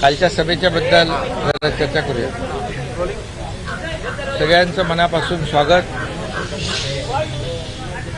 कालच्या सभेच्या बद्दल जरा चर्चा करूया. सगळ्यांचं मनापासून स्वागत.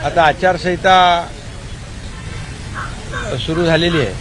आता आचारसंहिता सुरू झालेली आहे.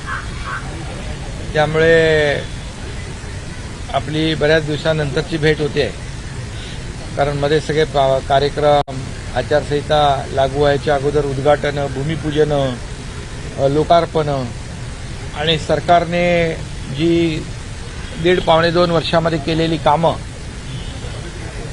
त्यामुळे आपली बऱ्याच दिवसानंतरची भेट होते. कारण मध्ये सगळे पा- कार्यक्रम आचारसंहिता लागू व्हायच्या अगोदर उद्घाटनं भूमिपूजनं लोकार्पणं आणि सरकारने जी दीड पावणे दोन वर्षामध्ये केलेली कामं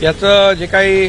याचं जे काही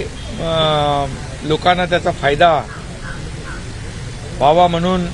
लोकांना त्याचा फायदा व्हावा म्हणून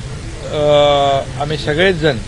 आम्ही सगळेच जण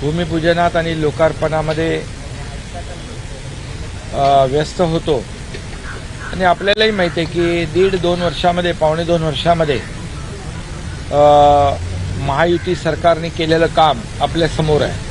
भूमिपूजनात आणि लोकार्पणामध्ये व्यस्त होतो. आणि आपल्यालाही माहिती आहे की दीड दोन वर्षामध्ये पावणे दोन वर्षामध्ये महायुती सरकारने केलेलं काम आपल्यासमोर आहे.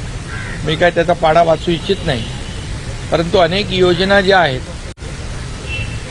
मी काय त्याचा पाडा वाचू इच्छित नाही. परंतु अनेक योजना ज्या आहेत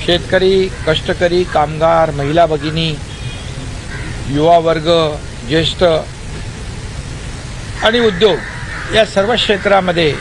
शेतकरी कष्टकरी कामगार महिला भगिनी युवा वर्ग ज्येष्ठ आणि उद्योग या सर्व क्षेत्रामध्ये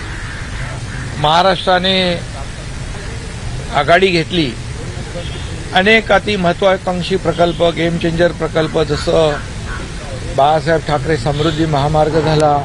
महाराष्ट्राने आघाडी घेतली. अनेक अति महत्वाकांक्षी प्रकल्प गेम चेंजर प्रकल्प जसं बाळासाहेब ठाकरे समृद्धी महामार्ग झाला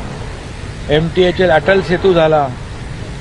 M T H L Atal Setu झाला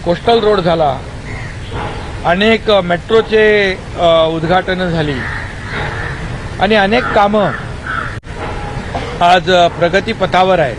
कोस्टल रोड झाला अनेक मेट्रोचे उद्घाटनं झाली. आणि अनेक कामं आज प्रगतीपथावर आहेत.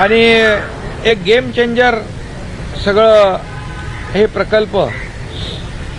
आणि एक गेम चेंजर सगळं हे प्रकल्प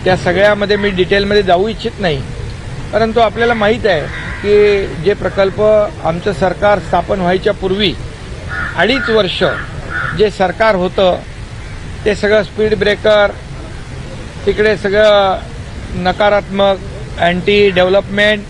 त्या सगळ्यामध्ये मी डिटेलमध्ये जाऊ इच्छित नाही. परंतु आपल्याला माहीत आहे की जे प्रकल्प आमचं सरकार स्थापन व्हायच्या पूर्वी अडीच वर्ष जे सरकार होतं ते सगळं स्पीड ब्रेकर तिकडे सगळं नकारात्मक अँटी डेव्हलपमेंट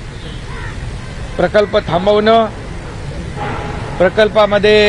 प्रकल्प थांबवणं प्रकल्पामध्ये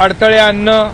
अडथळे आणणं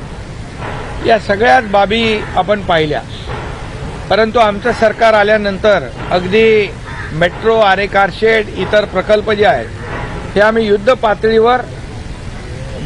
या सगळ्याच बाबी आपण पाहिल्या. परंतु आमचं सरकार आल्यानंतर अगदी मेट्रो आरे कारशेड इतर प्रकल्प जे आहेत हे आम्ही युद्ध पातळीवर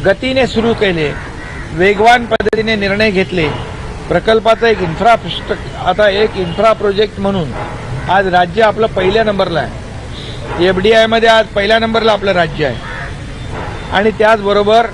गतीने सुरू केले वेगवान पद्धतीने निर्णय घेतले. प्रकल्पाचा एक इन्फ्रा आता एक इन्फ्रा प्रोजेक्ट म्हणून आज राज्य आपलं पहिल्या नंबरला आहे. एफ डी आयमध्ये आज पहिल्या नंबरला आपलं राज्य आहे. आणि त्याचबरोबर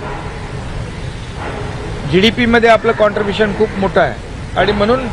जी डी पीमध्ये आपलं कॉन्ट्रीब्युशन खूप मोठं आहे. आणि म्हणून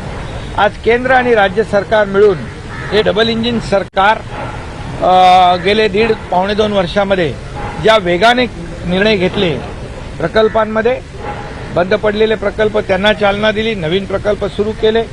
आज केंद्र आणि राज्य सरकार मिळून हे डबल इंजिन सरकार गेले दीड पावणे दोन वर्षामध्ये ज्या वेगाने निर्णय घेतले प्रकल्पांमध्ये बंद पडलेले प्रकल्प त्यांना चालना दिली नवीन प्रकल्प सुरू केले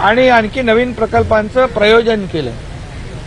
आणि आणखी नवीन प्रकल्पांचं प्रयोजन केलं.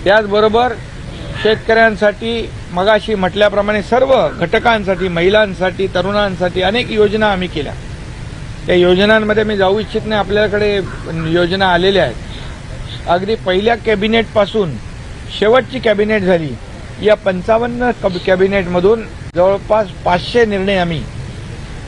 त्याचबरोबर शेतकऱ्यांसाठी मगाशी म्हटल्याप्रमाणे सर्व घटकांसाठी महिलांसाठी तरुणांसाठी अनेक योजना आम्ही केल्या. त्या योजनांमध्ये मी जाऊ इच्छित नाही आपल्याकडे योजना आलेल्या आहेत. अगदी पहिल्या कॅबिनेटपासून शेवटची कॅबिनेट झाली. या पंचावन्न कब- कॅबिनेटमधून जवळपास पाचशे निर्णय आम्ही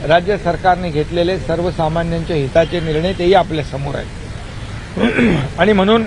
राज्य सरकारने घेतलेले सर्वसामान्यांच्या हिताचे निर्णय तेही आपल्यासमोर आहेत. आणि म्हणून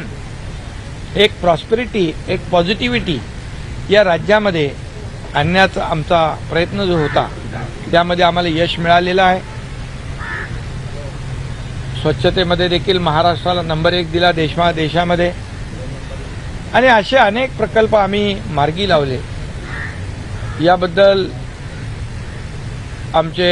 एक प्रॉस्पेरिटी एक पॉझिटिव्हिटी या राज्यामध्ये आणण्याचा आमचा प्रयत्न जो होता त्यामध्ये आम्हाला यश मिळालेलं आहे. स्वच्छतेमध्ये देखील महाराष्ट्राला नंबर एक दिला देशमा देशामध्ये. आणि असे अनेक प्रकल्प आम्ही मार्गी लावले. याबद्दल आमचे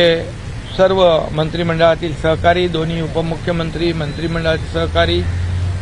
सर्व मंत्रिमंडळातील सहकारी दोन्ही उपमुख्यमंत्री मंत्रिमंडळाचे सहकारी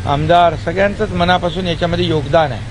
आमदार सगळ्यांचंच मनापासून याच्यामध्ये योगदान आहे.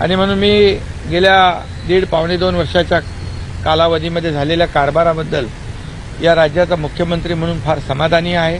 आणि म्हणून मी गेल्या दीड पावणे दोन वर्षाच्या कालावधीमध्ये झालेल्या कारभाराबद्दल या राज्याचा मुख्यमंत्री म्हणून फार समाधानी आहे.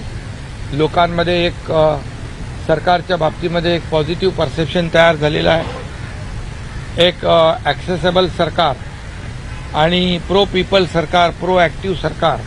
लोकांमध्ये एक सरकारच्या बाबतीमध्ये एक पॉझिटिव्ह परसेप्शन तयार झालेलं आहे. एक ॲक्सेसेबल सरकार आणि प्रो पीपल सरकार प्रो ॲक्टिव्ह सरकार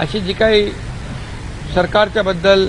अशी जी काही सरकारच्याबद्दल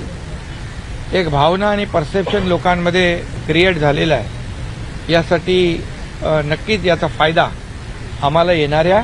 एक भावना आणि परसेप्शन लोकांमध्ये क्रिएट झालेलं आहे. यासाठी नक्कीच याचा फायदा आम्हाला येणाऱ्या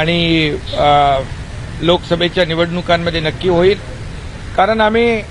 आणि लोकसभेच्या निवडणुकांमध्ये नक्की होईल. कारण आम्ही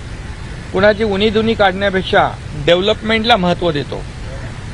कुणाची उणीधुनी काढण्यापेक्षा डेव्हलपमेंटला महत्त्व देतो.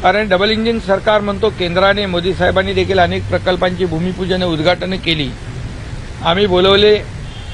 कारण डबल इंजिन सरकार म्हणतो केंद्राने मोदी साहेबांनी देखील अनेक प्रकल्पांची भूमिपूजन उद्घाटन केली. आम्ही बोलवले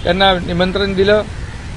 त्यांना निमंत्रण दिलं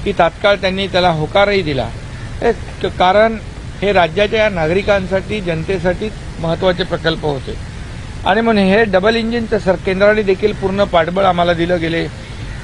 की तात्काळ त्यांनी त्याला होकारही दिला. हे कारण हे राज्याच्या नागरिकांसाठी जनतेसाठी महत्त्वाचे प्रकल्प होते. आणि म्हणून हे डबल इंजिनचं सर केंद्राने देखील पूर्ण पाठबळ आम्हाला दिलं गेले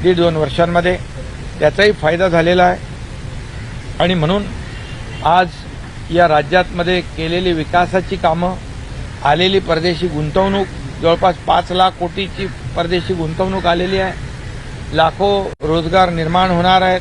दीड दोन वर्षांमध्ये. त्याचाही फायदा झालेला आहे. आणि म्हणून आज या राज्यातमध्ये केलेली विकासाची कामं आलेली परदेशी गुंतवणूक जवळपास पाच लाख कोटीची परदेशी गुंतवणूक आलेली आहे. लाखो रोजगार निर्माण होणार आहेत.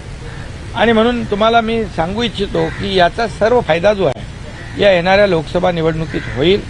आणि म्हणून तुम्हाला मी सांगू इच्छितो की याचा सर्व फायदा जो आहे या येणाऱ्या लोकसभा निवडणुकीत होईल.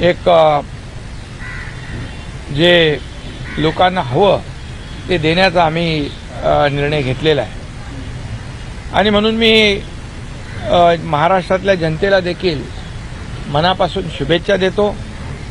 एक जे लोकांना हवं ते देण्याचा आम्ही निर्णय घेतलेला आहे. आणि म्हणून मी महाराष्ट्रातल्या जनतेला देखील मनापासून शुभेच्छा देतो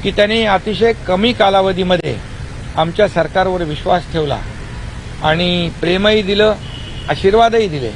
की त्यांनी अतिशय कमी कालावधीमध्ये आमच्या सरकारवर विश्वास ठेवला आणि प्रेमही दिलं आशीर्वादही दिले.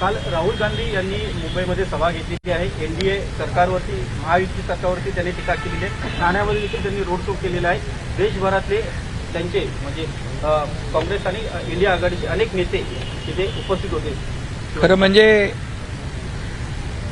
काल राहुल गांधी यांनी मुंबईमध्ये सभा घेतलेली आहे. एनडीए सरकारवरती महायुती सरकारवरती त्यांनी टीका केलेली आहे. ठाण्यामध्ये देखील त्यांनी रोड शो केलेला आहे. देशभरातले त्यांचे म्हणजे काँग्रेस आणि इंडिया आघाडीचे अनेक नेते तिथे उपस्थित होते. खरं म्हणजे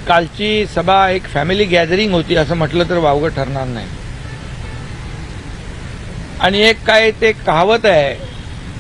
कालची सभा एक फॅमिली गॅदरिंग होती असं म्हटलं तर वावगं ठरणार नाही. आणि एक काय ते कहावत आहे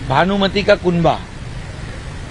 भानुमती का कुनबा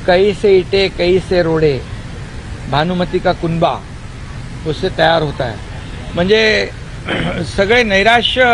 कैसे से इटे कैसे से रोडे? भानुमती का कुनबा उससे तयार होता है. म्हणजे सगळे नैराश्य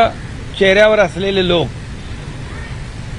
चेहऱ्यावर असलेले लोक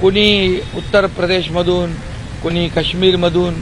कुणी उत्तर प्रदेशमधून कुणी काश्मीरमधून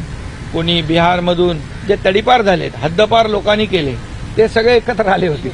कुणी बिहारमधून जे तडीपार झालेत हद्दपार लोकांनी केले ते सगळे एकत्र आले होते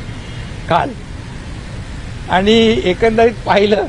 काल. आणि एकंदरीत पाहिलं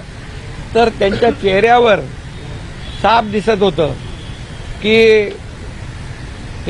तर त्यांच्या चेहऱ्यावर साप दिसत होतं की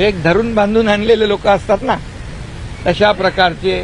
एक धरून बांधून आणलेले लोक असतात ना तशा प्रकारचे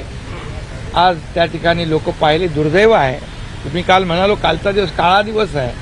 आज त्या ठिकाणी लोक पाहिले दुर्दैव आहे. तुम्ही काल म्हणालो कालचा दिवस काळा दिवस आहे.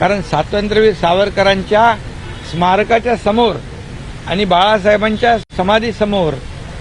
कारण स्वातंत्र्यवीर सावरकरांच्या स्मारकाच्या समोर आणि बाळासाहेबांच्या समाधीसमोर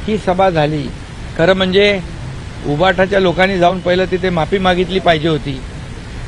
ही सभा झाली. खरं म्हणजे उबाठाच्या लोकांनी जाऊन पहिलं तिथे माफी मागितली पाहिजे होती.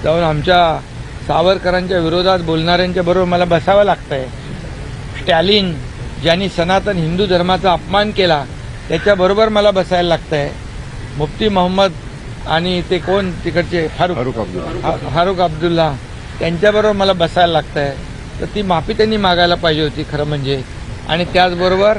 जाऊन आमच्या सावरकरांच्या विरोधात बोलणाऱ्यांच्या बरोबर मला बसावं लागतंय. स्टॅलिन ज्यांनी सनातन हिंदू धर्माचा अपमान केला त्याच्याबरोबर मला बसायला लागतंय. मुफ्ती मोहम्मद आणि ते कोण? तिकडचे फारुख फारुख अब्दुल्ला. त्यांच्याबरोबर मला बसायला लागतंय. तर ती माफी त्यांनी मागायला पाहिजे होती खरं म्हणजे. आणि त्याचबरोबर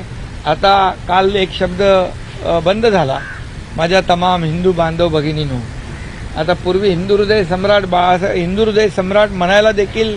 आता काल एक शब्द बंद झाला. माझ्या तमाम हिंदू बांधव भगिनीनो आता पूर्वी हिंदू हृदय सम्राट बाळासाहेब हिंदू हृदय सम्राट म्हणायला देखील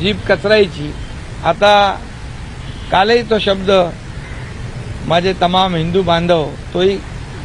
जीभ कचरायची. आता कालही तो शब्द माझे तमाम हिंदू बांधव तोही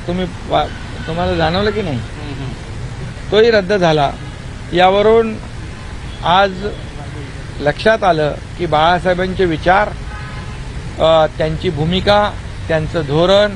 तुम्ही तुम्हाला जाणवलं की नाही? तोही रद्द झाला. यावरून आज लक्षात आलं की बाळासाहेबांचे विचार त्यांची भूमिका त्यांचं धोरण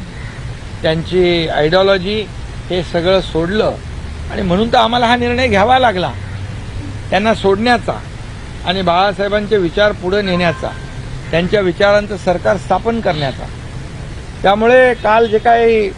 त्यांची आयडिओलॉजी हे सगळं सोडलं. आणि म्हणून तर आम्हाला हा निर्णय घ्यावा लागला. त्यांना सोडण्याचा आणि बाळासाहेबांचे विचार पुढे नेण्याचा त्यांच्या विचारांचं सरकार स्थापन करण्याचा. त्यामुळे काल जे काही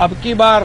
अबकी बार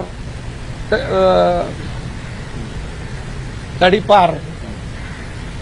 तडीपार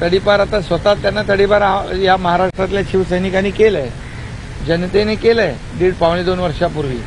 तडीपार आता स्वतः त्यांना तडीपार या महाराष्ट्रातल्या शिवसैनिकांनी केलंय. जनतेने केलंय दीड पावणे दोन वर्षापूर्वी.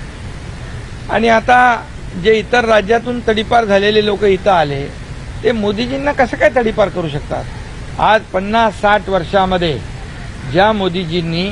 आणि आता जे इतर राज्यातून तडीपार झालेले लोक इथं आले ते मोदीजींना कसं काय तडीपार करू शकतात? आज पन्नास साठ वर्षामध्ये ज्या मोदीजींनी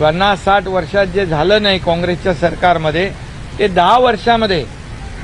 पन्नास साठ वर्षात जे झालं नाही काँग्रेसच्या सरकारमध्ये ते दहा वर्षामध्ये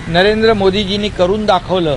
नरेंद्र मोदीजींनी करून दाखवलं.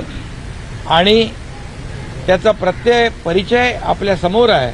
आणि त्याचा प्रत्यय परिचय आपल्यासमोर आहे.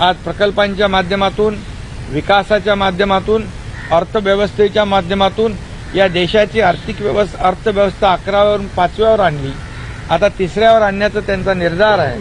आज प्रकल्पांच्या माध्यमातून विकासाच्या माध्यमातून अर्थव्यवस्थेच्या माध्यमातून या देशाची आर्थिक व्यवस्था अर्थव्यवस्था अकरावरून पाचव्यावर आणली. आता तिसऱ्यावर आणण्याचा त्यांचा निर्धार आहे.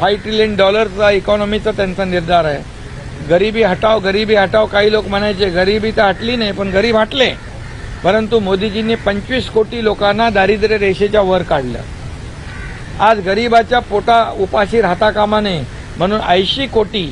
फाईव्ह ट्रिलियन डॉलरचा इकॉनॉमीचा त्यांचा निर्धार आहे. गरिबी हटाव गरिबी हटाव काही लोक म्हणायचे गरिबी तर हटली नाही पण गरीब हटले. परंतु मोदीजींनी पंचवीस कोटी लोकांना दारिद्र्य रेषेच्या वर काढलं. आज गरिबाच्या पोटा उपाशी राहता कामा नये. म्हणून ऐंशी कोटी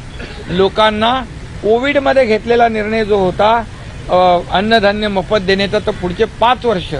लोकांना कोविडमध्ये घेतलेला निर्णय जो होता अन्नधान्य मोफत देण्याचा तो पुढचे पाच वर्ष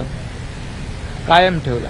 कायम ठेवला.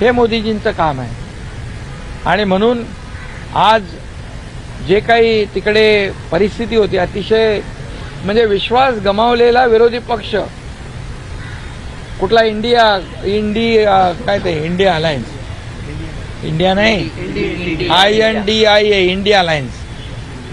हे मोदीजींचं काम आहे. आणि म्हणून आज जे काही तिकडे परिस्थिती होती अतिशय म्हणजे विश्वास गमावलेला विरोधी पक्ष कुठला इंडिया इंडिया काय ते इंडिया अलायन्स इंडिया नाही. I N D I A India alliance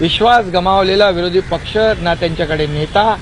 विश्वास गमावलेला विरोधी पक्ष ना त्यांच्याकडे नेता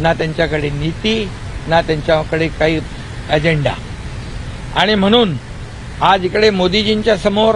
ना त्यांच्याकडे नीती ना त्यांच्याकडे काही अजेंडा आणि म्हणून आज इकडे मोदीजींच्या समोर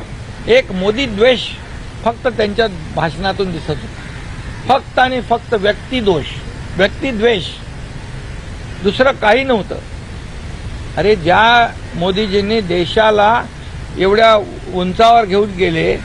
एक मोदी द्वेष फक्त त्यांच्या भाषणातून दिसत होता. फक्त आणि फक्त व्यक्तिदोष व्यक्तिद्वेष दुसरं काही नव्हतं. अरे ज्या मोदीजींनी देशाला एवढ्या उंचावर घेऊन गेले.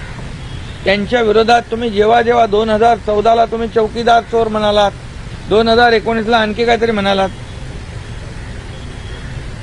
त्यांच्या विरोधात तुम्ही जेव्हा जेव्हा दोन हजार चौदाला तुम्ही चौकीदार चोर म्हणालात दोन हजार एकोणीसला आणखी काहीतरी म्हणालात.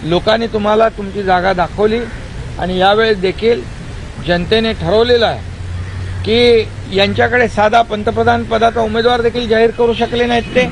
लोकांनी तुम्हाला तुमची जागा दाखवली आणि यावेळेस देखील जनतेने ठरवलेलं आहे की यांच्याकडे साधा पंतप्रधान पदाचा उमेदवार देखील जाहीर करू शकले नाहीत ते.